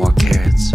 four carrots.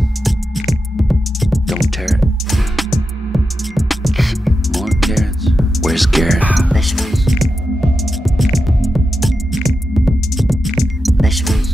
Don't tear it. More carrots. Where's Garrett? Vegetables. Vegetables.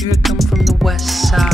You come from the west side.